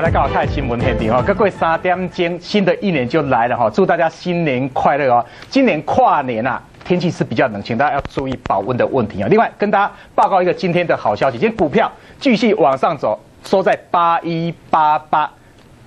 欢迎来到看新闻天地哈，各位三点钟，新的一年就来了哈，祝大家新年快乐哦！今年跨年啊，天气是比较冷，清大家要注意保温的问题啊。另外，跟大家报告一个今天的好消息，今天股票继续往上走，收在八一八八，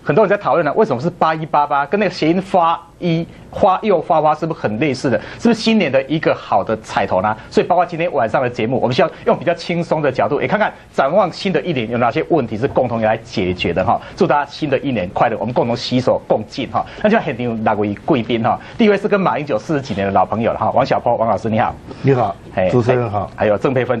很多人在讨论呢，为什么是八一八八？跟那个谐音发一。花又花花是不是很类似的？是不是新年的一个好的彩头呢？所以包括今天晚上的节目，我们需要用比较轻松的角度，也看看展望新的一年有哪些问题是共同要来解决的哈。祝大家新的一年快乐，我们共同携手共进哈。那就很有那位贵宾哈，第一位是跟马英九四十几年的老朋友了哈，王小波王老师你好，你好，主持人好，还有郑佩芬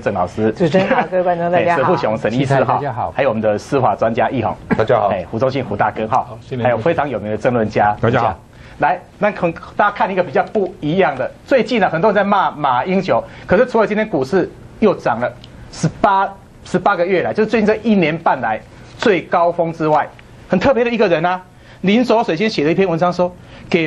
郑老师，主持人好，各位观众大家好，沈富雄沈医师大家好，还有我们的司法专家易宏，大家好，哎胡忠信胡大哥哈，还有非常有名的政论家，大家好。来，那可大家看一个比较不一样的。最近呢，很多人在骂马英九，可是除了今天股市又涨了十八十八个月来，就是最近这一年半来最高峰之外，很特别的一个人啊。林卓水先写了一篇文章，说给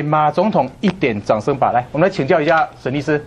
马总统一点掌声吧。来，我们来请教一下沈律师，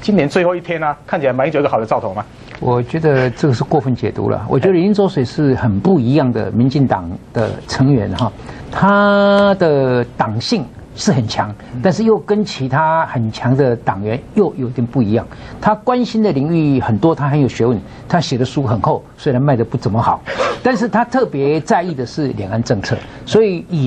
今年最后一天啊，看起来马英九有个好的兆头吗？我觉得这个是过分解读了。我觉得林卓水是很不一样的民进党的成员哈，他的党性。是很强，但是又跟其他很强的党员又有点不一样。他关心的领域很多，他很有学问，他写的书很厚，虽然卖的不怎么好，但是他特别在意的是两岸政策。所以以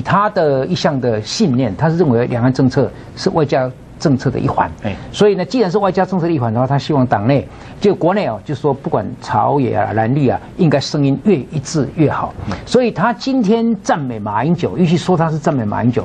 他的一项的信念，他是认为两岸政策是外交。政策的一环，哎，所以呢，既然是外交政策的一环的话，他希望党内就国内哦，就是说不管朝野啊、蓝绿啊，应该声音越一致越好。所以他今天赞美马英九，与其说他是赞美马英九，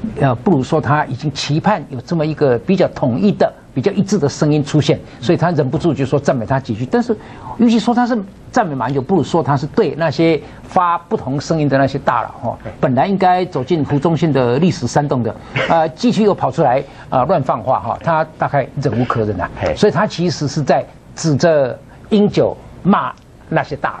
呃，不如说他已经期盼有这么一个比较统一的。比较一致的声音出现，所以他忍不住就说赞美他几句。但是，与其说他是赞美马英九，不如说他是对那些发不同声音的那些大佬哈，本来应该走进胡中心的历史山洞的，啊，继续又跑出来啊乱放话哈，他大概忍无可忍了。所以他其实是在指着英九骂那些大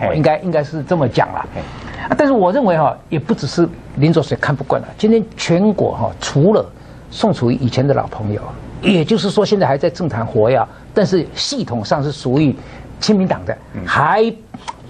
佬，应该应该是这么讲了。但是我认为哈，也不只是林卓水看不惯了，今天全国哈，除了宋楚瑜以前的老朋友。也就是说，现在还在政坛活跃，但是系统上是属于亲民党的，还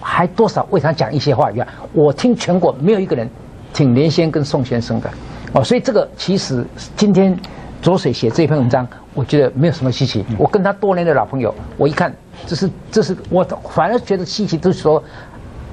还多少为他讲一些话。语啊。我听全国没有一个人挺连先跟宋先生的，哦，所以这个其实今天左水写这篇文章，我觉得没有什么稀奇。我跟他多年的老朋友，我一看，这是这是我反而觉得稀奇，就是说。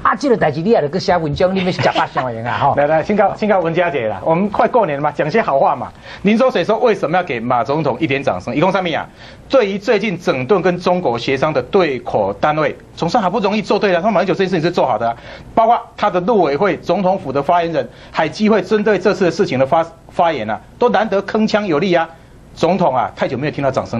啊，这个代志你也得跟写文章，你们是假大小人啊！哈，来来，先告先告文佳姐啦，我们快过年了嘛，讲些好话嘛。林周水说为什么要给马总统一点掌声？一共三名啊。对于最近整顿跟中国协商的对口单位，总算好不容易做对了。他马英九这件事情是做好的，包括他的陆委会、总统府的发言人，海基会针对这次的事情的发发言啊，都难得铿锵有力啊。总统啊，太久没有听到掌声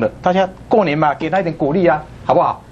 了，大家过年嘛，给他一点鼓励啊，好不好？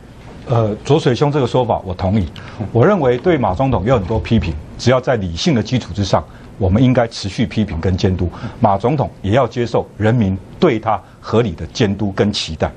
呃，左水兄这个说法我同意。我认为对马总统有很多批评，只要在理性的基础之上，我们应该持续批评跟监督。马总统也要接受人民对他合理的监督跟期待。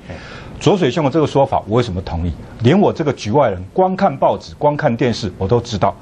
左水兄的这个说法，我为什么同意？连我这个局外人，光看报纸、光看电视，我都知道。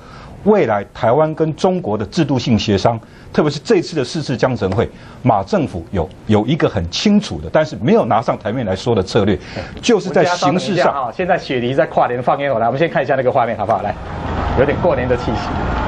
未来台湾跟中国的制度性协商，特别是这次的四次江城会，马政府有有一个很清楚的，但是没有拿上台面来说的策略，就是在形式上。现在雪梨在跨年放烟火，来，我们先看一下那个画面，好不好？来，有点过年的气息。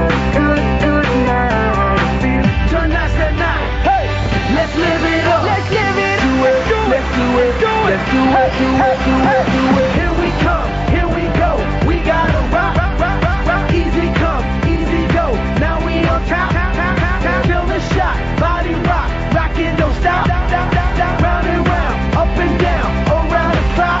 do it, do it, do it, do it. Here we come, here we go. We gotta rock, rock, rock, rock. Easy come, easy go. Now we on top, top, top, top, the shot, body rock, rockin' don't stop, stop, stop, stop. Round and round, up and down, around the clock.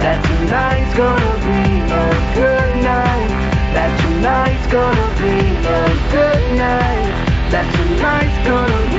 That tonight's gonna be a good night. That tonight's gonna be a good night. That tonight's gonna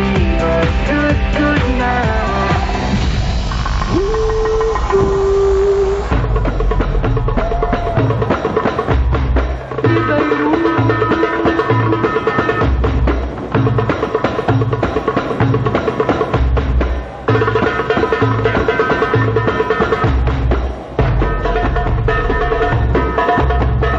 good, good night.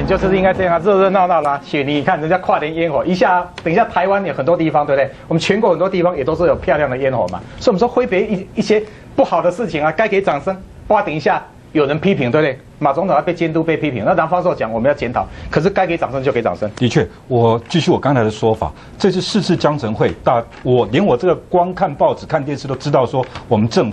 年就是应该这样啊，热热闹闹啦。雪梨，你看人家跨年烟火，一下，等一下台湾有很多地方，对不对？我们全国很多地方也都是有漂亮的烟火嘛。所以我们说挥别一一些不好的事情啊，该给掌声。哇，等一下有人批评，对不对？马总统要被监督、被批评，那南方授讲我们要检讨，可是该给掌声就给掌声。的确，我继续我刚才的说法，这次四次江城会，大我连我这个光看报纸、看电视都知道说，我们政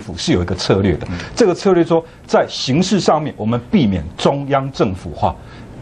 府是有一个策略的。这个策略说，在形式上面，我们避免中央政府化，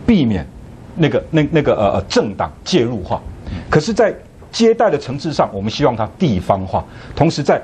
避免那个那那个呃呃政党介入化。可是，在接待的层次上，我们希望它地方化，同时在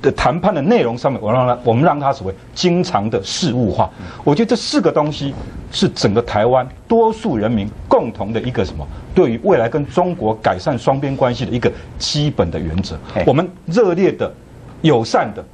的谈判的内容上面，我让它我们让它所谓经常的事务化。我觉得这四个东西是整个台湾多数人民共同的一个什么？对于未来跟中国改善双边关系的一个基本的原则。我们热烈的、友善的。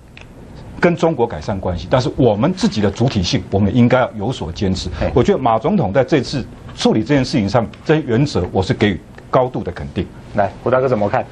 跟中国改善关系，但是我们自己的主体性，我们应该要有所坚持。我觉得马总统在这次处理这件事情上，这些原则我是给予高度的肯定。来，胡大哥怎么看？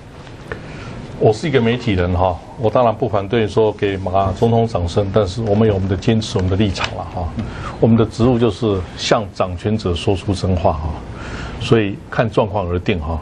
我是一个媒体人哈，我当然不反对说给马总统掌声，但是我们有我们的坚持，我们的立场了哈。我们的职务就是向掌权者说出真话哈，所以看状况而定哈。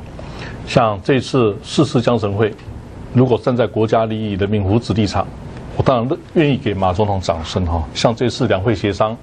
像这次四次江城会，如果站在国家利益、人民福祉立场，我当然愿意给马总统掌声哈。像这次两会协商，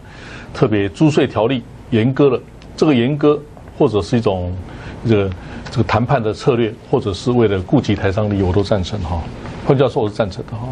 特别租税条例严格了，这个严格或者是一种这个这个谈判的策略，或者是为了顾及台商利益，我都赞成哈。换句话说，我是赞成的哈。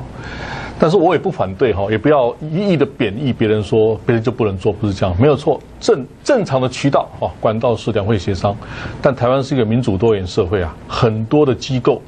但是我也不反对哈，也不要一意的贬义别人说别人就不能做，不是这样，没有错。正正常的渠道哈，管道是两会协商，但台湾是一个民主多元社会啊，很多的机构。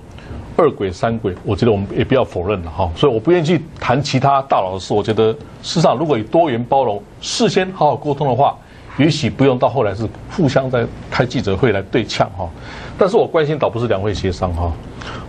二轨、三轨，我觉得我们也不要否认了哈，所以我不愿意去谈其他大佬的事。我觉得事实上，如果以多元包容，事先好好沟通的话，也许不用到后来是互相在开记者会来对呛哈。但是我关心倒不是两会协商哈，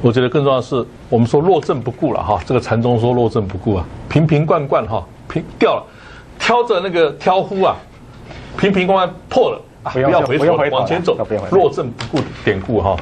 我觉得更重要的是，我们说落正不顾了哈，这个禅宗说落正不顾啊，瓶瓶罐罐哈，瓶掉了，挑着那个挑呼啊，瓶瓶罐罐破了。啊不要回头往前走不用回，头落正不顾典故哈。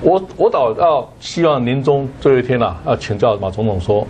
我我倒要希望年终最后一天啊，要请教马总统说，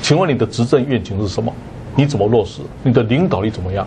请问你的执政愿景是什么？你怎么落实？你的领导力怎么样？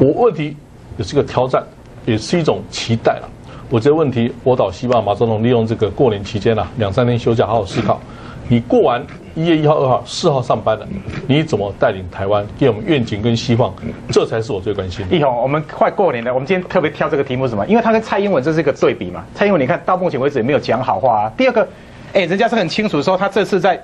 我问题也是个挑战，也是一种期待了。我这个问题，我倒希望马总统利用这个过年期间啊，两三天休假好好思考。你过完一月一号、二号、四号上班了，你怎么带领台湾，给我们愿景跟希望？这才是我最关心的。一红，我们快过年了，我们今天特别挑这个题目是什么？因为他跟蔡英文这是一个对比嘛。蔡英文你看到目前为止也没有讲好话啊。第二个，哎，人家是很清楚说他这次在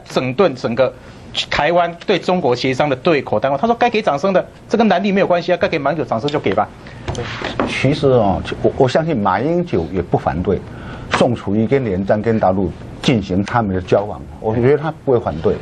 整顿整个台湾对中国协商的对口单位，他说该给掌声的，这跟蓝绿没有关系啊，该给马英九掌声就给吧。其实哦，我我相信马英九也不反对宋楚瑜跟连战跟大陆进行他们的交往，我觉得他不会反对。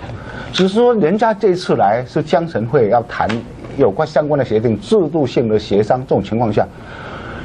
只是说人家这次来是江城会要谈有关相关的协定、制度性的协商，这种情况下，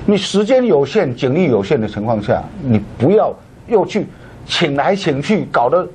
你时间有限、警力有限的情况下，你不要又去请来请去，搞得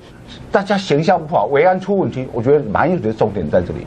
大家形象不好，维安出问题。我觉得马英九的重点在这里。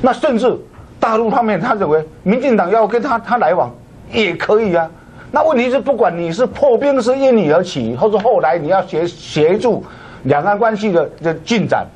那甚至大陆方面，他认为民进党要跟他他来往也可以啊。那问题是，不管你是破冰是因你而起，或者后来你要协协助两岸关系的的进展，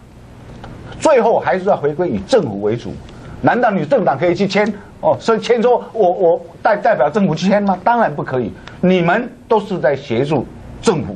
最后还是要回归以政府为主。难道你政党可以去签？哦，所以签说我我代代表政府去签吗？当然不可以。你们都是在协助政府。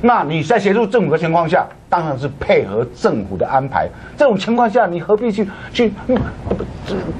那你在协助政府的情况下，当然是配合政府的安排。这种情况下，你何必去去嗯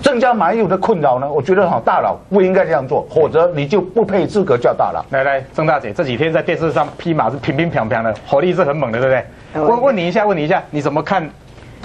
增加马英九的困扰呢？我觉得哈，大佬不应该这样做，否则你就不配资格叫大佬。来来，郑大姐这几天在电视上匹马是乒乒乓乓的，火力是很猛的，对不对？问问你一下，问你一下，你怎么看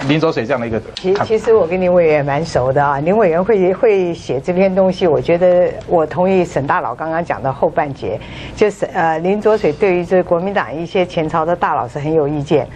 林卓水这样的一个其？其实我跟林委员蛮熟的啊，林委员会会写这篇东西，我觉得我同意沈大佬刚刚讲的后半节，就是呃林卓水对于这国民党一些前朝的大佬是很有意见。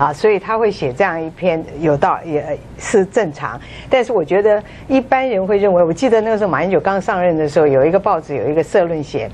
啊，所以他会写这样一篇有道也是正常，但是我觉得一般人会认为，我记得那个时候马英九刚上任的时候，有一个报纸有一个社论写，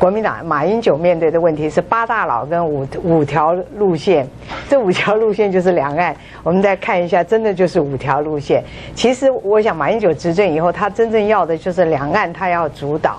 国民党马英九面对的问题是八大佬跟五五条路线，这五条路线就是两岸，我们再看一下，真的就是五条路线。其实我想马英九执政以后，他真正要的就是两岸他要主导。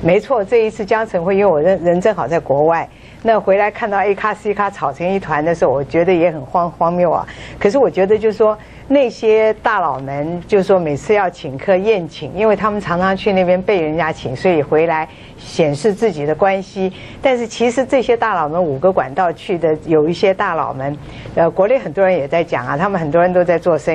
没错，这一次江晨会，因为我人人正好在国外，那回来看到 A 咖 C 咖吵成一团的时候，我觉得也很荒荒谬啊。可是我觉得就是说那些大佬们，就说每次要请客宴请，因为他们常常去那边被人家请，所以回来显示自己的关系。但是其实这些大佬们五个管道去的，有一些大佬们，呃，国内很多人也在讲啊，他们很多人都在做生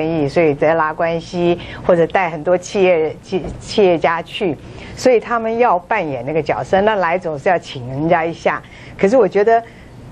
意，所以在拉关系或者带很多企业企企业家去。所以他们要扮演那个角色，那来总是要请人家一下。可是我觉得，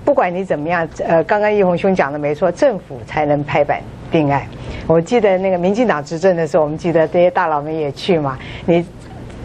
不管你怎么样，呃，刚刚易红兄讲的没错，政府才能拍板定案。我记得那个民进党执政的时候，我们记得这些大佬们也去嘛。你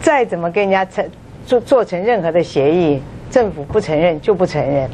再怎么跟人家成做做成任何的协议，政府不承认就不承认。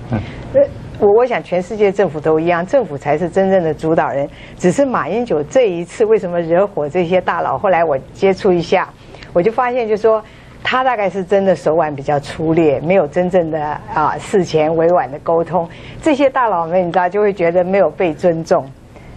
呃我我想全世界政府都一样，政府才是真正的主导人。只是马英九这一次为什么惹火这些大佬？后来我接触一下，我就发现，就说他大概是真的手腕比较粗劣，没有真正的啊事前委婉的沟通。这些大佬们，你知道就会觉得没有被尊重。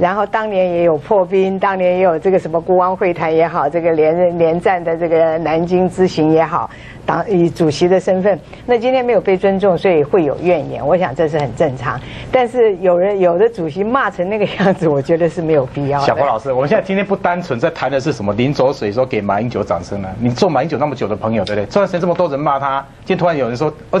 然后当年也有破冰，当年也有这个什么孤汪会谈也好，这个连连战的这个南京之行也好，党以主席的身份，那今天没有被尊重，所以会有怨言。我想这是很正常。但是有人有的主席骂成那个样子，我觉得是没有必要。小郭老师，我们现在今天不单纯在谈的是什么林卓水说给马英九掌声啊，你做马英九那么久的朋友，对不对？这段时间这么多人骂他，今天突然有人说，而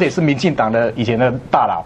且是民进党的以前的大佬，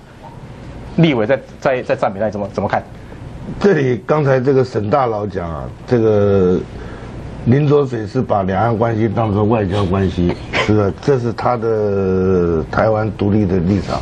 立委在在在赞美他，你怎么怎么看？这里刚才这个沈大佬讲啊，这个林卓水是把两岸关系当作外交关系，是吧？这是他的台湾独立的立场，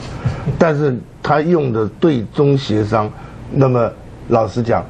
但是他用的对中协商，那么老实讲，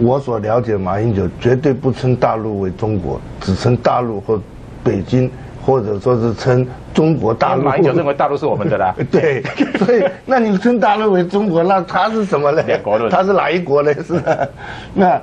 我所了解马英九绝对不称大陆为中国，只称大陆或北京，或者说是称中国大陆。马英九认为大陆是我们的啦。对，所以那你称大陆为中国，那他是什么呢？两国论他是哪一国呢？是吧？那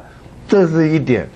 这是一点。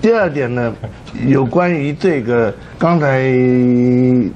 第二点呢，有关于这个刚才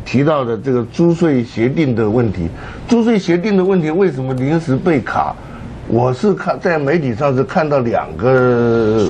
提到的这个租税协定的问题，租税协定的问题为什么临时被卡？我是看在媒体上是看到两个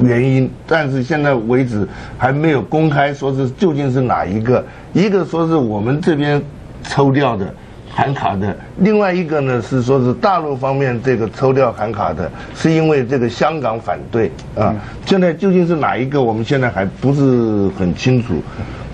原因，但是现在为止还没有公开说是究竟是哪一个。一个说是我们这边抽掉的含卡的，另外一个呢是说是大陆方面这个抽掉含卡的，是因为这个香港反对啊。现在究竟是哪一个，我们现在还不是很清楚。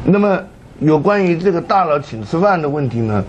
那么有关于这个大佬请吃饭的问题呢，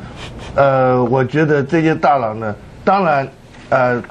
呃，我觉得这些大佬呢，当然，呃，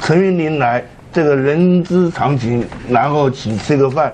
陈云林来，这个人之常情，然后请吃个饭，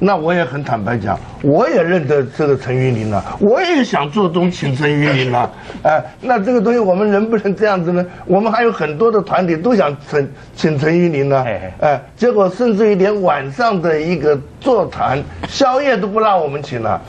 那我也很坦白讲，我也认得这个陈云林了，我也想做东请陈云林了，哎、那这个东西我们能不能这样子呢？我们还有很多的团体都想请请陈云林呢，哎、结果甚至于连晚上的一个座谈、宵夜都不让我们请了，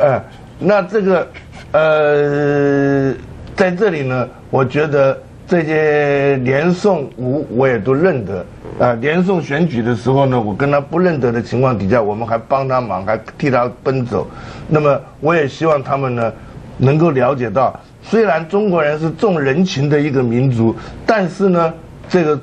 哎、那这个，呃，在这里呢，我觉得这些连宋吴我也都认得。啊，连宋选举的时候呢，我跟他不认得的情况底下，我们还帮他忙，还替他奔走。那么，我也希望他们呢，能够了解到，虽然中国人是重人情的一个民族，但是呢，这个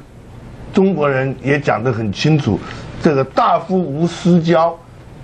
中国人也讲得很清楚，这个大夫无私交，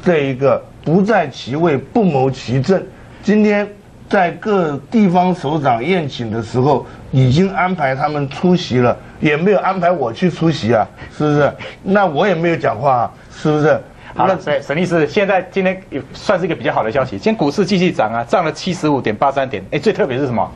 这一个不在其位不谋其政。今天在各地方首长宴请的时候，已经安排他们出席了，也没有安排我去出席啊，是不是？那我也没有讲话、啊，是不是？好了，沈沈律师，现在今天也算是一个比较好的消息，今天股市继续涨啊，涨了七十五点八三点。哎，最特别是什么？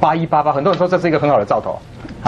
八一八八，很多人说这是一个很好的兆头。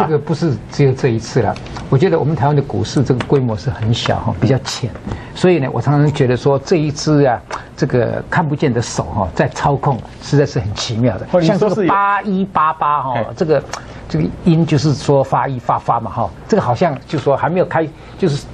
这个不是只有这一次了，我觉得我们台湾的股市这个规模是很小哈，比较浅，所以呢，我常常觉得说这一只啊，这个看不见的手哈，在操控，实在是很奇妙的。像这个八一八八哈嘿，这个这个音就是说发一发发嘛哈，这个好像就说还没有开，就是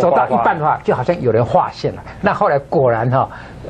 走到一半的话，就好像有人划线了。那后来果然哈，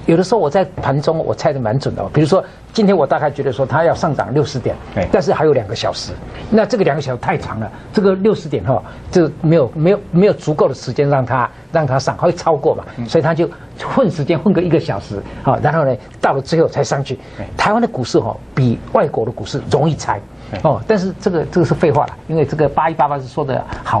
有的时候我在盘中我猜的蛮准的哦，比如说今天我大概觉得说它要上涨六十点哎，但是还有两个小时，那这个两个小时太长了，这个六十点哈，这没有没有没有足够的时间让它让它上，会超过嘛，所以它就混时间混个一个小时，好，然后呢到了最后才上去。台湾的股市哈比外国的股市容易猜。哦，但是这个这个是废话了，因为这个八一八八是说的好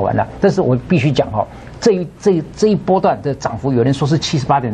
玩了，但是我必须讲哦，这一这一这一波段的涨幅，有人说是七十八点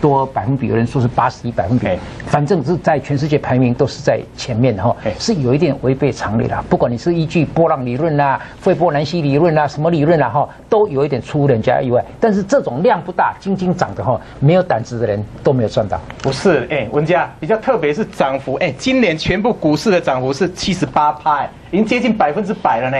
多百分比，有人说是八十一百分比哎，反正是在全世界排名都是在前面的哈哎，是有一点违背常理啦。不管你是依据波浪理论啦、费波南西理论啦、什么理论啦哈，都有一点出乎人家意外。但是这种量不大、斤斤涨的哈，没有胆子的人都没有赚到。不是，哎、文佳比较特别是涨幅，哎、今年全部股市的涨幅是七十八趴，哎，已经接近百分之百了呢。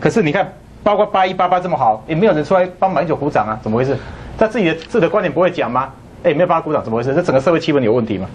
可是你看，包括八一八八这么好，也没有人出来帮马英九鼓掌啊，怎么回事？他自己的自己的观点不会讲吗？哎、没有办法鼓掌，怎么回事？这整个社会气氛有问题吗？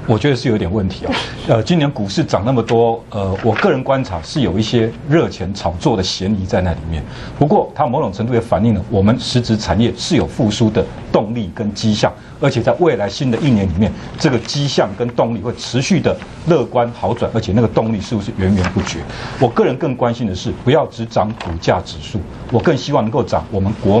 我觉得是有点问题啊。呃，今年股市涨那么多，呃，我个人观察是有一些热钱炒作的嫌疑在那里面。不过，它某种程度也反映了我们实质产业是有复苏的动力跟迹象，而且在未来新的一年里面，这个迹象跟动力会持续的乐观好转，而且那个动力是不是源源不绝？我个人更关心的是，不要只涨股价指数，我更希望能够涨我们国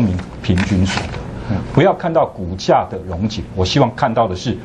民平均所得。不要看到股价的溶解，我希望看到的是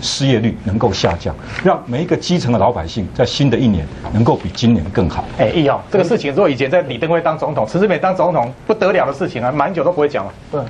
失业率能够下降，让每一个基层的老百姓在新的一年能够比今年更好。哎、易勇，这个事情如果以前在李登辉当总统，陈世美当总统，不得了的事情啊，蛮久都不会讲了。对，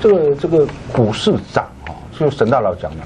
这个这个股市涨啊，就沈大佬讲的，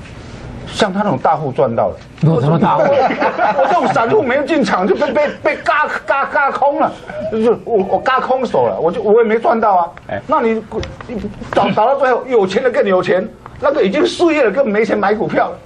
像他那种大户赚到了，我什么大户？我这种散户没有进场就被被被嘎嘎嘎空了，就是我我嘎空手了，我就我也没赚到啊。哎那你你搞搞到最后，有钱的更有钱，那个已经失业了更没钱买股票了。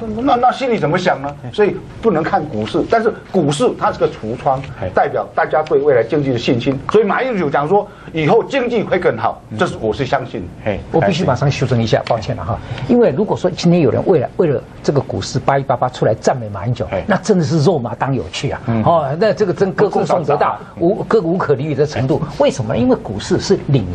那那那心里怎么想呢？所以不能看股市，但是股市它是个橱窗哎，代表大家对未来经济的信心。所以马英九讲说以后经济会更好，这是我是相信的。嘿我必须马上修正一下，抱歉了哈。因为如果说今天有人为了为了这个股市八一八八出来赞美马英九哎，那真的是肉麻当有趣啊！哦，那这个真歌功颂德大，无各无可理喻的程度。为什么呢？因为股市是领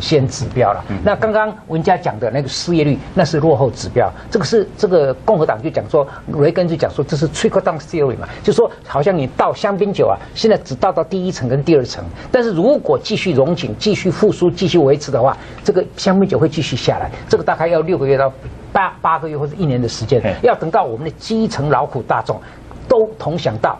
先指标了。那刚刚文家讲的那个失业率，那是落后指标。这个是这个共和党就讲说，雷根就讲说这是 trickle down theory 嘛，就说好像你倒香槟酒啊，现在只倒到第一层跟第二层，但是如果继续融景、继续复苏、继续维持的话，这个香槟酒会继续下来。这个大概要六个月到八八个月或者一年的时间，要等到我们的基层劳苦大众都同享到。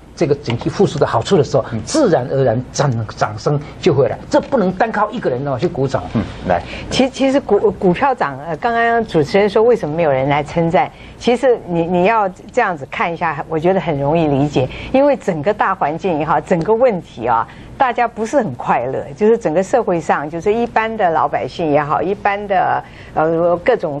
这个整体复苏的好处的时候，自然而然掌掌声就会来。这不能单靠一个人哦去鼓掌。嗯，来，其其实股股票涨，呃，刚刚主持人说为什么没有人来称赞？其实你你要这样子看一下，我觉得很容易理解，因为整个大环境也好，整个问题啊，大家不是很快乐，就是整个社会上，就是一般的老百姓也好，一般的呃各种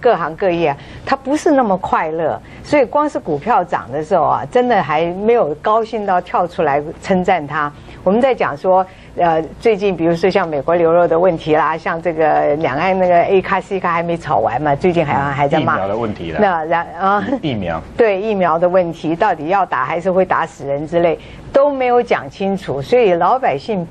各行各业，他不是那么快乐，所以光是股票涨的时候啊，真的还没有高兴到跳出来称赞他。我们在讲说，呃，最近比如说像美国牛肉的问题啦，像这个两岸那个 A 卡 C 卡还没吵完嘛，最近好像还在骂疫苗的问题了那然啊，疫苗。对疫苗的问题，到底要打还是会打死人之类，都没有讲清楚，所以老百姓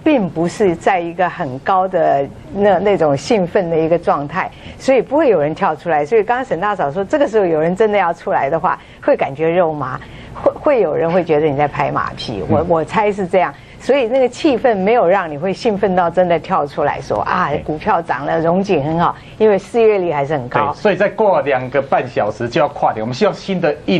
并不是在一个很高的那那种兴奋的一个状态，所以不会有人跳出来。所以刚刚沈大嫂说，这个时候有人真的要出来的话，会感觉肉麻，会会有人会觉得你在拍马屁。我我猜是这样。所以那个气氛没有让你会兴奋到真的跳出来说啊，股票涨了，融景很好，因为失业率还是很高对，。所以再过两个半小时就要跨年，我们希望新的一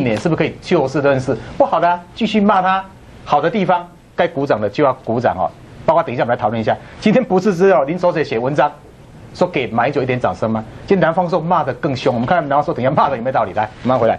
年是不是可以就事论事，不好的啊继续骂他，好的地方该鼓掌的就要鼓掌哦。包括等一下我们来讨论一下，今天不是只有林守水写文章说给马英九一点掌声吗？今天南方说骂得更凶，我们看南方说等一下骂的有没有道理？来，我们回来。